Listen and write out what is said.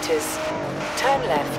meters. Turn left.